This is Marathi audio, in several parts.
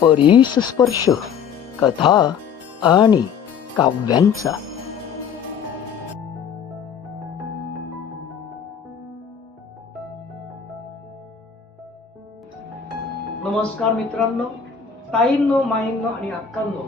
परीस स्पर्श कथा आणि काव्यांचा. नमस्कार मित्रांनो ताईंनो माईंनो आणि अक्कांनो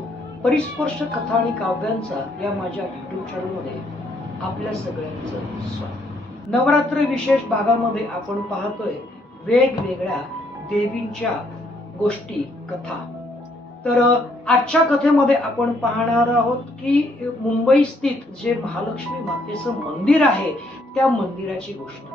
परिस्पर्श कथा आणि काव्यांचा या माझ्या युट्यूब चॅनलमध्ये आपल्या सगळ्यांचं स्वागत. नवरात्र विशेष भागामध्ये आपण पाहतोय वेगवेगळ्या देवींच्या गोष्टी कथा. तर आजच्या कथेमध्ये आपण पाहणार आहोत की मुंबई स्थित जे महालक्ष्मी मातेचं मंदिर आहे त्या मंदिराची गोष्ट.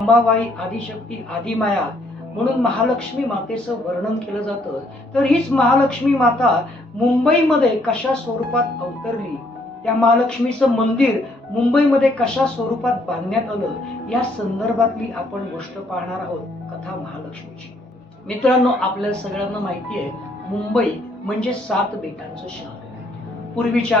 अंबाबाई आदिशक्ती आदिमाया म्हणून महालक्ष्मी मातेचं वर्णन केलं जातं. तर हीच महालक्ष्मी माता मुंबईमध्ये कशा स्वरूपात अवतरली त्या महालक्ष्मीचं मंदिर मुंबईमध्ये कशा स्वरूपात बांधण्यात आलं या संदर्भातली आपण गोष्ट पाहणार आहोत कथा महालक्ष्मीची. मित्रांनो आपल्या सगळ्यांना माहिती आहे मुंबई म्हणजे सात बेटांचं शहर आहे. पूर्वीच्या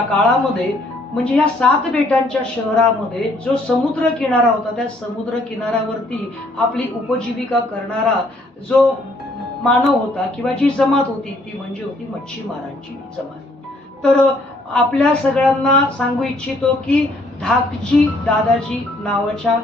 काळामध्ये म्हणजे या सात बेटांच्या शहरामध्ये जो समुद्र किनारा होता त्या समुद्र किनाऱ्यावरती आपली उपजीविका करणारा जो मानव होता किंवा जी जमात होती ती म्हणजे होती मच्छीमारांची जमात. तर आपल्या सगळ्यांना सांगू इच्छितो की धाकजी दादाजी नावाच्या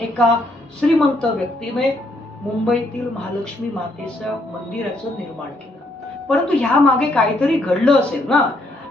एका श्रीमंत व्यक्तीने मुंबईतील महालक्ष्मी मातेच्या मंदिराचं निर्माण केलं. परंतु ह्या मागे काहीतरी घडलं असेल ना?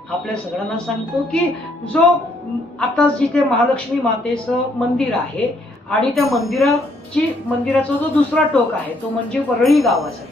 आपल्या सगळ्यांना सांगतो की जो आता जिथे महालक्ष्मी मातेचं मंदिर आहे आणि त्या मंदिराची मंदिराचा जो दुसरा टोक आहे तो म्हणजे वरळी गावाचा.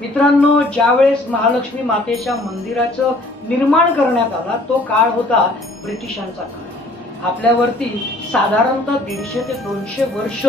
मित्रांनो ज्यावेळेस महालक्ष्मी मातेच्या मंदिराचं निर्माण करण्यात आला तो काळ होता ब्रिटिशांचा काळ. आपल्यावरती साधारणतः दीडशे ते दोनशे वर्ष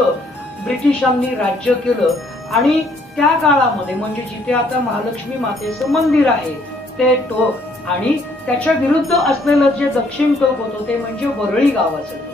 ब्रिटिशांनी राज्य केलं. आणि त्या काळामध्ये म्हणजे जिथे आता महालक्ष्मी मातेचं मंदिर आहे ते टोक आणि त्याच्या विरुद्ध असलेलं जे दक्षिण टोक होतं ते म्हणजे वरळी गावाचं टोक.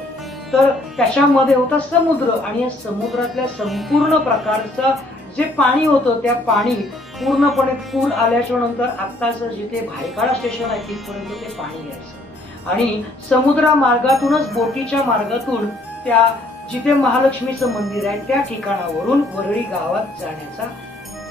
तर त्याच्यामध्ये होता समुद्र आणि या समुद्रातल्या संपूर्ण प्रकारचं जे पाणी होतं त्या पाणी पूर्णपणे पूर आल्याच्यानंतर आत्ताचं जिथे भायखळा स्टेशन आहे तिथपर्यंत ते पाणी यायचं. आणि समुद्रा मार्गातूनच बोटीच्या मार्गातून त्या जिथे महालक्ष्मीचं मंदिर आहे त्या ठिकाणावरून वरळी गावात जाण्याचा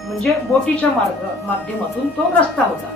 म्हणजे बोटीच्या मार्ग माध्यमातून तो रस्ता होता.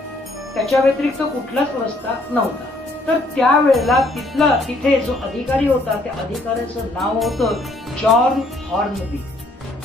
त्याच्या व्यतिरिक्त कुठलाच रस्ता नव्हता. तर त्यावेळेला तिथला तिथे जो अधिकारी होता त्या अधिकाऱ्याचं नाव होतं जॉन हॉर्नबी.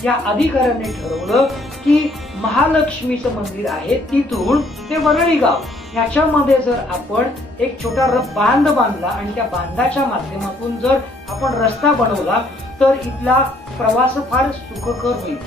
या अधिकाऱ्याने ठरवलं की महालक्ष्मीचं मंदिर आहे तिथून ते वरळी गाव. ह्याच्यामध्ये जर आपण एक छोटा रफ बांध बांधला आणि त्या बांधाच्या माध्यमातून जर आपण रस्ता बनवला तर इथला प्रवास फार सुखकर होईल.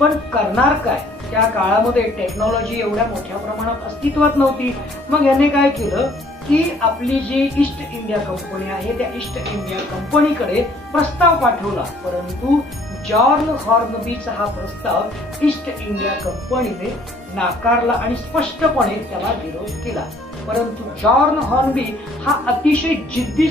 पण करणार काय? त्या काळामध्ये टेक्नॉलॉजी एवढ्या मोठ्या प्रमाणात अस्तित्वात नव्हती. मग याने काय केलं? की आपली जी ईस्ट इंडिया कंपनी आहे त्या ईस्ट इंडिया कंपनीकडे प्रस्ताव पाठवला. परंतु जॉर्न हॉर्नबीचा हा प्रस्ताव ईस्ट इंडिया कंपनीने नाकारला आणि स्पष्टपणे त्याला विरोध केला. परंतु जॉर्न हॉर्नबी हा अतिशय जिद्दी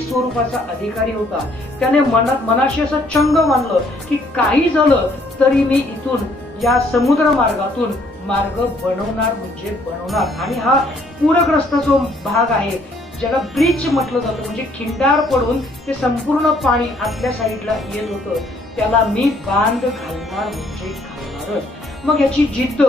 स्वरूपाचा अधिकारी होता. त्याने मना मनाशी असं चंग मानलं की काही झालं तरी मी इथून या समुद्र मार्गातून मार्ग बनवणार म्हणजे बनवणार. आणि हा पूरग्रस्त जो भाग आहे ज्याला ब्रिज म्हटलं जातं. म्हणजे खिंडार पडून ते संपूर्ण पाणी आतल्या साईडला येत होतं. त्याला मी बांध घालणार म्हणजे घालणारच. मग याची जिद्द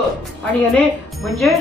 आणि याने म्हणजे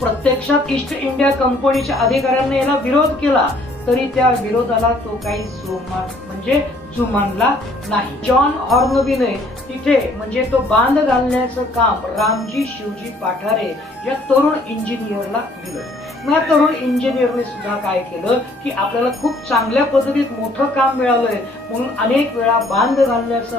प्रत्यक्षात ईस्ट इंडिया कंपनीच्या अधिकाऱ्यांनी याला विरोध केला. तरी त्या विरोधाला तो काही जोमान म्हणजे जुमानला नाही. जॉन हॉर्नबीने तिथे म्हणजे तो बांध घालण्याचं काम रामजी शिवजी पाठारे या तरुण इंजिनियरला दिलं. मग या तरुण इंजिनियरने सुद्धा काय केलं की आपल्याला खूप चांगल्या पद्धतीत मोठं काम मिळालंय म्हणून अनेक वेळा बांध घालण्याचा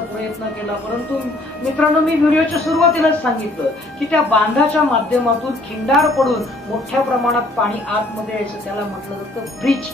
प्रयत्न केला. परंतु मित्रांनो मी व्हिडिओच्या सुरुवातीलाच सांगितलं की त्या बांधाच्या माध्यमातून खिंडार पडून मोठ्या प्रमाणात पाणी आतमध्ये यायचं त्याला म्हटलं जातं ब्रिज.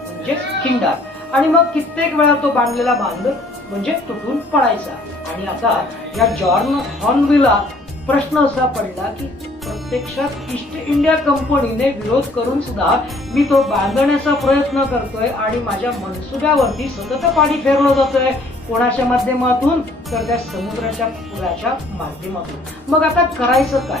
म्हणजे खिंडार. आणि मग कित्येक वेळा तो बांधलेला बांध म्हणजे तुटून पडायचा. आणि आता या जॉर्न हॉर्नविला प्रश्न असा पडला की प्रत्यक्षात ईस्ट इंडिया कंपनीने विरोध करून सुद्धा मी तो बांधण्याचा प्रयत्न करतोय आणि माझ्या मनसुब्यावरती सतत पाणी फेरलं जातोय. कोणाच्या माध्यमातून? तर त्या समुद्राच्या पुराच्या माध्यमातून. मग आता करायचं काय?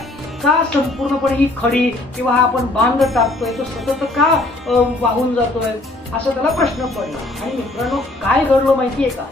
का संपूर्णपणे ही खडी किंवा हा आपण बांध टाकतोय तो सतत का वाहून जातोय? असा त्याला प्रश्न पडला. आणि मित्रांनो काय घडलं माहितीये का?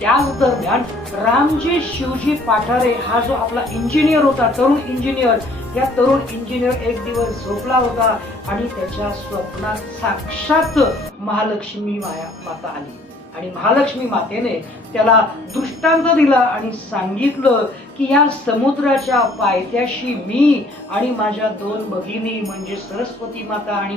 त्याच दरम्यान रामजी शिवजी पाठारे हा जो आपला इंजिनियर होता तरुण इंजिनियर या तरुण इंजिनियर एक दिवस झोपला होता आणि त्याच्या स्वप्नात साक्षात महालक्ष्मी माया माता आली. आणि महालक्ष्मी मातेने त्याला दृष्टांत दिला आणि सांगितलं की या समुद्राच्या पायथ्याशी मी आणि माझ्या दोन भगिनी म्हणजे सरस्वती माता आणि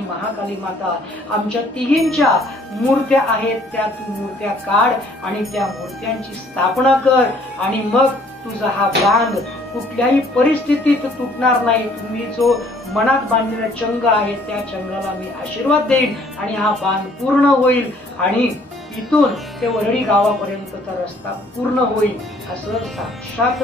महाकाली माता आमच्या तिघींच्या मूर्त्या आहेत. त्या तू मूर्त्या काढ आणि त्या मूर्त्यांची स्थापना कर आणि मग तुझा हा बांध कुठल्याही परिस्थितीत तुटणार नाही. तुम्ही जो मनात बांधलेला चंग आहे त्या चंगाला मी आशीर्वाद देईन आणि हा बांध पूर्ण होईल आणि इथून ते वरळी गावापर्यंतचा रस्ता पूर्ण होईल असं साक्षात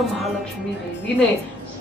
महालक्ष्मी देवीने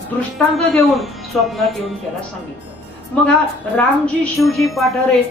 दृष्टांत देऊन स्वप्नात येऊन त्याला सांगितलं. मग हा रामजी शिवजी पाठारे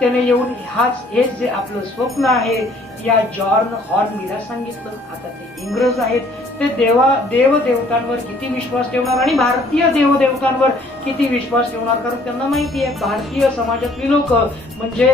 त्याने येऊन हाच हेच जे आपलं स्वप्न आहे या जॉर्न हॉर्नमीला सांगितलं. आता ते इंग्रज आहेत ते देवा देवदेवतांवर किती विश्वास ठेवणार आणि भारतीय देवदेवतांवर किती विश्वास ठेवणार? कारण त्यांना माहिती आहे भारतीय समाजातली लोक म्हणजे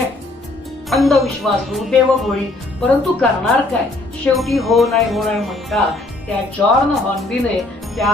अंधविश्वासू देवभोळी परंतु करणार काय? शेवटी हो नाही हो नाही म्हणता त्या जॉर्न हॉर्नबीने त्या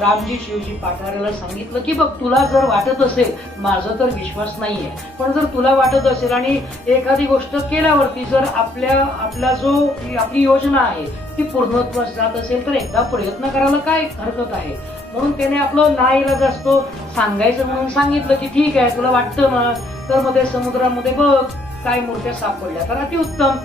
रामजी शिवजी पाठाऱ्याला सांगितलं की बघ तुला जर वाटत असेल माझं तर विश्वास नाहीये. पण जर तुला वाटत असेल आणि एखादी गोष्ट केल्यावरती जर आपल्या आपला जो आपली योजना आहे ती पूर्णत्वास जात असेल तर एकदा प्रयत्न करायला काय हरकत आहे? म्हणून त्याने आपलं नाईलाज असतो सांगायचं म्हणून सांगितलं की ठीक आहे तुला वाटतं ना? तर मध्ये समुद्रामध्ये बघ काय मूर्त्या सापडल्या? तर अतिउत्तम.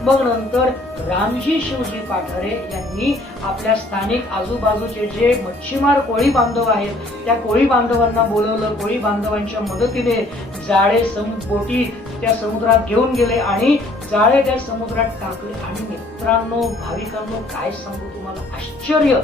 मग नंतर रामजी शिवजी पाठारे यांनी आपल्या स्थानिक आजूबाजूचे जे मच्छीमार कोळी बांधव आहेत त्या कोळी बांधवांना बोलवलं. कोळी बांधवांच्या मदतीने जाळे सम बोटी त्या समुद्रात घेऊन गेले आणि जाळे त्या समुद्रात टाकले. आणि मित्रांनो भाविकांनो काय सांगू तुम्हाला? आश्चर्य.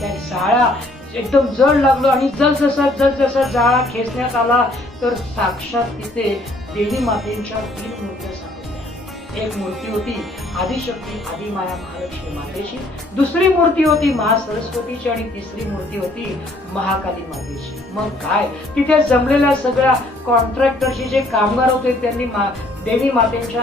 त्या जाळा एकदम जड लागलो आणि जसजसा जसजसा जाळा खेचण्यात आला. तर साक्षात तिथे देवी मातेच्या तीन मूर्त्या सापडल्या. एक मूर्ती होती आदिशक्ती आदिमाया महालक्ष्मी मातेची. दुसरी मूर्ती होती महासरस्वतीची आणि तिसरी मूर्ती होती महाकाली मातेची. मग काय? तिथे जमलेल्या सगळ्या कॉन्ट्रॅक्टरचे जे कामगार होते त्यांनी मा देवी मातेच्या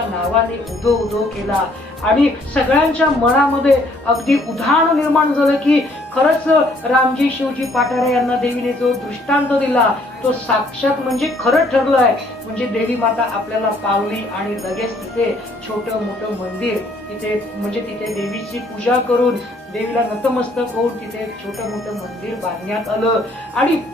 नावाने उदो उदो केला. आणि सगळ्यांच्या मनामध्ये अगदी उधाण निर्माण झालं की खरंच रामजी शिवजी पाठारे यांना देवीने जो दृष्टांत दिला तो साक्षात म्हणजे खरं ठरलंय. म्हणजे देवी माता आपल्याला पावली आणि लगेच तिथे छोटं मोठं मंदिर तिथे म्हणजे तिथे देवीची पूजा करून देवीला नतमस्तक होऊन तिथे छोटं मोठं मंदिर बांधण्यात आलं. आणि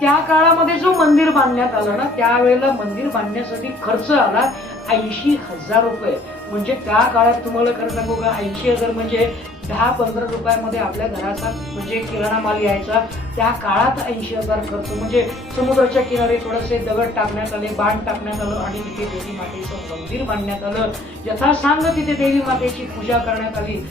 त्या काळामध्ये जो मंदिर बांधण्यात आलं ना त्यावेळेला मंदिर बांधण्यासाठी खर्च आला ऐंशी हजार रुपये. म्हणजे त्या काळात तुम्हाला खरं सांगू का ऐंशी हजार म्हणजे दहा पंधरा रुपयामध्ये आपल्या घराचा म्हणजे किराणा माल यायचा. त्या काळात ऐंशी हजार खर्च म्हणजे समुद्राच्या किनारे थोडेसे दगड टाकण्यात आले बाण टाकण्यात आलं आणि तिथे देवी मातेचं मंदिर बांधण्यात आलं. यथासांग तिथे देवी मातेची पूजा करण्यात आली.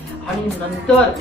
आणि नंतर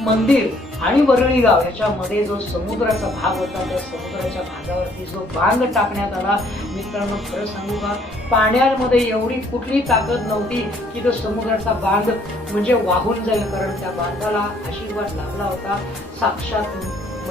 मंदिर आणि वरळी गाव याच्यामध्ये जो समुद्राचा भाग होता त्या समुद्राच्या भागावरती जो बांध टाकण्यात आला. मित्रांनो खरं सांगू का? पाण्यामध्ये एवढी कुठली ताकद नव्हती की तो समुद्राचा बांध म्हणजे वाहून जाईल. कारण त्या बांधाला आशीर्वाद लाभला होता. साक्षात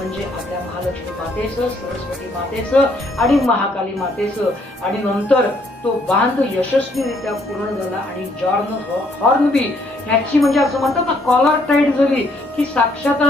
म्हणजे आपल्या महालक्ष्मी मातेचं सरस्वती मातेचं आणि महाकाली मातेचं. आणि नंतर तो बांध यशस्वीरित्या पूर्ण झाला आणि जॉर्न हॉर्नबी ह्याची म्हणजे असं म्हणतात ना कॉलर टाईट झाली की साक्षात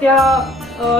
त्या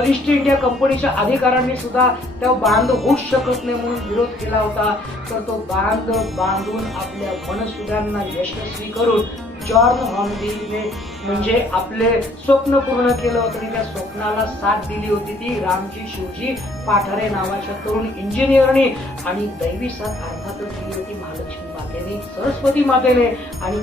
ईस्ट इंडिया कंपनीच्या अधिकाऱ्यांनी सुद्धा त्या बांध होऊच शकत नाही म्हणून विरोध केला होता. तर तो बांध बांधून आपल्या मनसुद्यांना यशस्वी करून जॉर्न हॉर्नबीने म्हणजे आपले स्वप्न पूर्ण केलं होतं आणि त्या स्वप्नाला साथ दिली होती ती रामजी शिवजी पाठारे नावाच्या तरुण इंजिनियरने आणि दैवी साथ अर्थातच दिली होती महालक्ष्मी. मातेने सरस्वती मातेने आणि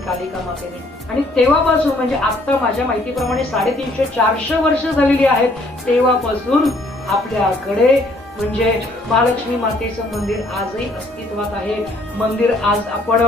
कालिका मातेने. आणि तेव्हापासून म्हणजे आत्ता माझ्या माहितीप्रमाणे साडेतीनशे चारशे वर्ष झालेली आहेत. तेव्हापासून आपल्याकडे म्हणजे महालक्ष्मी मातेचं मंदिर आजही अस्तित्वात आहे. मंदिर आज आपण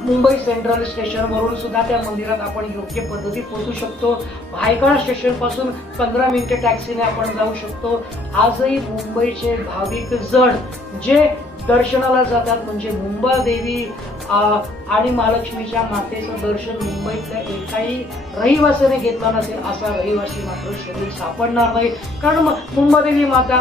मुंबई सेंट्रल स्टेशनवरून सुद्धा त्या मंदिरात आपण योग्य पद्धतीत पोहोचू शकतो. भायखळा स्टेशनपासून पंधरा मिनिटे टॅक्सीने आपण जाऊ शकतो. आजही मुंबईचे भाविक जण जे दर्शनाला जातात म्हणजे मुंबादेवी आणि महालक्ष्मीच्या मातेचं दर्शन मुंबईतल्या एकाही रहिवासीने घेतला नसेल असा रहिवासी मात्र शरीर सापडणार नाही. कारण मुंबादेवी माता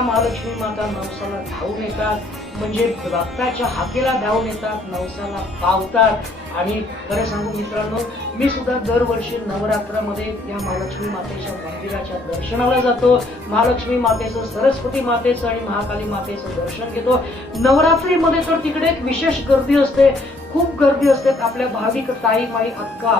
महालक्ष्मी माता माणसाला धावून येतात. म्हणजे रक्ताच्या हाकेला धावून येतात नवसाला पावतात. आणि खरं सांगू मित्रांनो मी सुद्धा दरवर्षी नवरात्रामध्ये या महालक्ष्मी मातेच्या मंदिराच्या दर्शनाला जातो. महालक्ष्मी मातेचं सरस्वती मातेचं आणि महाकाली मातेचं दर्शन घेतो. नवरात्रीमध्ये तर तिकडे एक विशेष गर्दी असते. खूप गर्दी असते. आपल्या भाविक ताई माई अक्का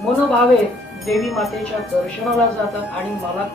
मनोभावे देवी मातेच्या दर्शनाला जातात. आणि मला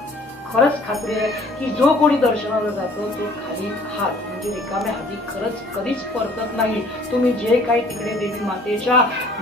खरंच खात्री आहे की जो कोणी दर्शनाला जातो तो खाली हात म्हणजे रिकाम्या हाती खरंच कधीच परतत नाही. तुम्ही जे काही तिकडे देवी मातेच्या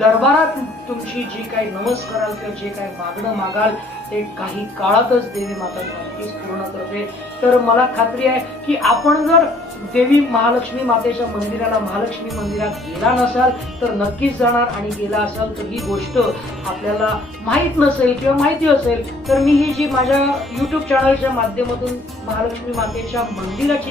दरबारात तुमची जी काही नमस्काराल किंवा जे काही मागणं मागाल ते काही काळातच देवी माता नक्कीच पूर्ण करते. तर मला खात्री आहे की आपण जर देवी महालक्ष्मी मातेच्या मंदिराला महालक्ष्मी मंदिरात गेला नसाल तर नक्कीच जाणार आणि गेला असाल तर ही गोष्ट आपल्याला माहीत नसेल किंवा माहिती असेल तर मी ही जी माझ्या यूट्यूब चॅनलच्या माध्यमातून महालक्ष्मी मातेच्या मंदिराची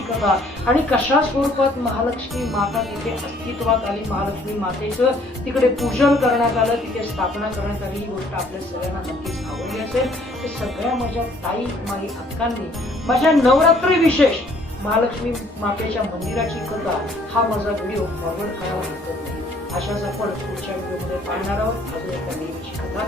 कथा आणि कशा स्वरूपात महालक्ष्मी माता तिथे अस्तित्वात आली महालक्ष्मी मातेचं तिकडे पूजन करण्यात आलं तिथे स्थापना करण्यात आली ही गोष्ट आपल्या सगळ्यांना नक्कीच आवडली असेल. तर सगळ्या माझ्या ताई माई अक्कांनी माझ्या नवरात्री विशेष महालक्ष्मी मातेच्या मंदिराची कथा हा माझा व्हिडिओ फॉरवर्ड करावा हरकत नाही अशाच आपण पुढच्या व्हिडिओमध्ये पाहणार आहोत. अजून एका देवीची कथा.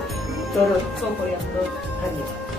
तर तोपर्यंत धन्यवाद.